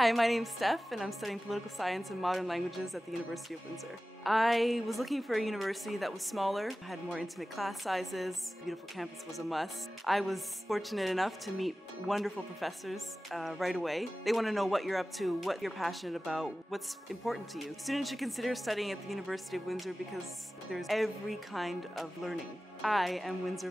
Hi, my name's Steph, and I'm studying political science and modern languages at the University of Windsor. I was looking for a university that was smaller, had more intimate class sizes, beautiful campus was a must. I was fortunate enough to meet wonderful professors uh, right away. They want to know what you're up to, what you're passionate about, what's important to you. Students should consider studying at the University of Windsor because there's every kind of learning. I am Windsor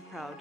proud.